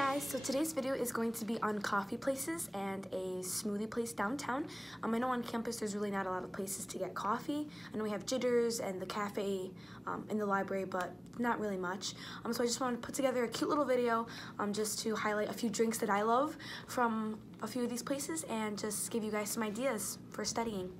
guys, so today's video is going to be on coffee places and a smoothie place downtown. Um, I know on campus there's really not a lot of places to get coffee. I know we have Jitters and the cafe um, in the library, but not really much. Um, so I just wanted to put together a cute little video um, just to highlight a few drinks that I love from a few of these places and just give you guys some ideas for studying.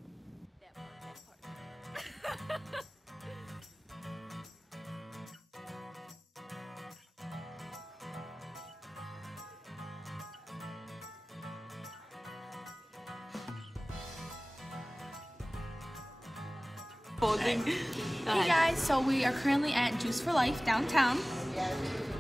Folding. Hey guys, so we are currently at Juice for Life downtown,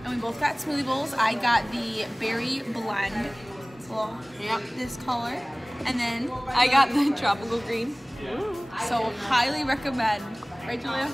and we both got smoothie bowls. I got the berry blend, little Yep. this color, and then I got the tropical green. so highly recommend. Right, Julia?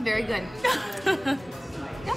Very good. Yep.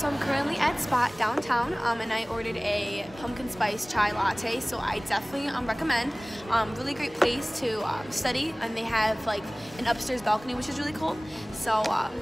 So I'm currently at Spot downtown, um, and I ordered a pumpkin spice chai latte. So I definitely um, recommend. Um, really great place to um, study, and they have like an upstairs balcony, which is really cool. So um,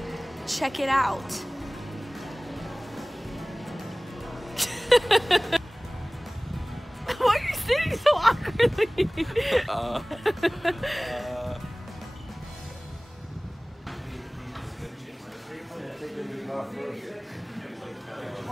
check it out. Why are you sitting so awkwardly?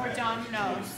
or Domino's.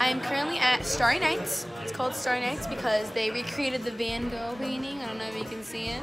I am currently at Starry Nights. It's called Starry Nights because they recreated the Van Gogh painting. I don't know if you can see it.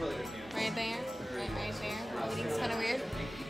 Right there. Right, right there. Lighting's kind of weird.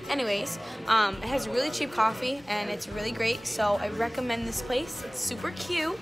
Anyways, um, it has really cheap coffee and it's really great. So I recommend this place. It's super cute.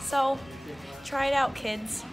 So try it out, kids.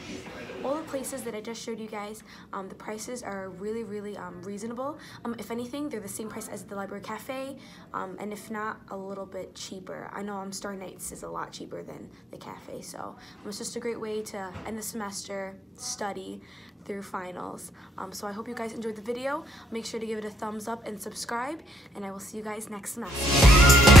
All the places that I just showed you guys, um, the prices are really, really um, reasonable. Um, if anything, they're the same price as the Library Cafe, um, and if not, a little bit cheaper. I know um, Star Nights is a lot cheaper than the cafe, so um, it's just a great way to end the semester, study through finals. Um, so I hope you guys enjoyed the video. Make sure to give it a thumbs up and subscribe, and I will see you guys next semester.